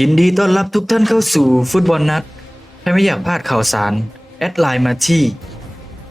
ยินดีต้อนรับทุกท่านเข้าสู่ฟุตบอลนัด ถ้าไม่อยากพลาดข่าวสาร แอดไลน์มาที่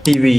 ทีวี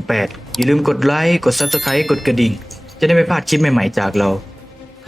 808 อย่าลืมกดไลค์ กด Subscribe กดกระดิ่ง จะได้ไม่พลาดคลิปใหม่ ๆ จากเรา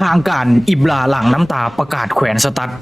ทางการอิบราหลังน้ำตาประกาศแขวนสตัด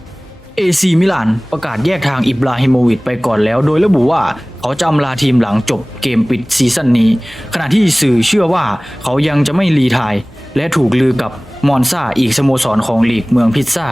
เอซีมิลานประกาศแยกทางอิบราฮิโมวิชไปก่อนแล้ว โดยระบุว่าเขาจะอำลาทีมหลังจบเกมปิดซีซั่นนี้ ขณะที่สื่อเชื่อว่าเขายังจะไม่รีทาย และถูกลือกับมอนซาอีกสโมสรของลีกเมืองพิซซ่า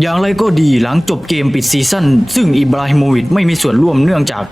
อย่างไรก็ดีหลังจบเกมปิดซีซั่นซึ่งอิบราฮิโมวิชไม่มีส่วนร่วมเนื่องจาก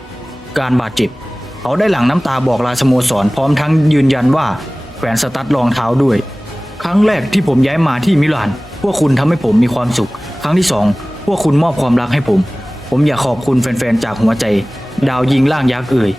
การบาดเจ็บ เขาได้หลังน้ำตาบอกลาสโมสรพร้อมทั้งยืนยันว่าแขวนสตั๊ดรองเท้าด้วย ครั้งแรกที่ผมย้ายมาที่มิลาน พวกคุณทำให้ผมมีความสุข ครั้งที่สองพวกคุณมอบความรักให้ผม ผมอยากขอบคุณแฟนๆจากหัวใจ ดาวยิงล่างยักษ์เอ่ย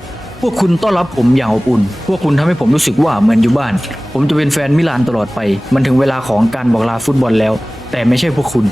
พวกคุณต้อนรับผมอย่างอบอุ่น พวกคุณทำให้ผมรู้สึกว่าเหมือนอยู่บ้าน ผมจะเป็นแฟนมิลานตลอดไป มันถึงเวลาของการบอกลาฟุตบอลแล้ว แต่ไม่ใช่พวกคุณ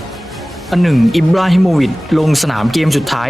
อันหนึ่งอิบราฮิโมวิชลงสนามเกมสุดท้าย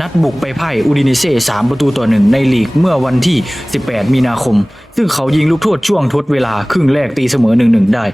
นัดบุกไปพ่ายอูดินิเซ่3ประตูต่อหนึ่งในลีกเมื่อวันที่ 18 มีนาคม ซึ่งเขายิงลูกโทษช่วงทดเวลาครึ่งแรกตีเสมอ 1-1 ได้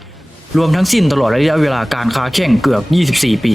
รวมทั้งสิ้นตลอดระยะเวลาการค้าแข่งเกือบ 24 ปี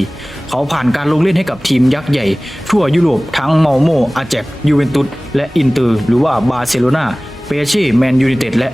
เขาผ่านการลงเล่นให้กับทีมยักษ์ใหญ่ ทั่วยุโรปทั้งเมาโมอาแจกยูเวนตุสและอินเตอร์หรือว่าบาร์เซโลนาเปเช่แมนยูไนเต็ดและ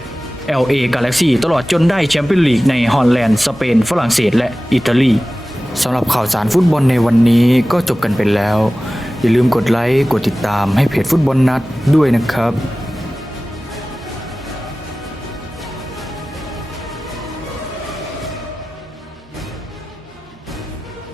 LA Galaxy ตลอดจนได้แชมเปี้ยนลีกในฮอลแลนด์ สเปน ฝรั่งเศส และอิตาลี สำหรับข่าวสารฟุตบอลในวันนี้ก็จบกันไปแล้ว อย่าลืมกดไลค์กดติดตามให้เพจฟุตบอลนัดด้วยนะครับ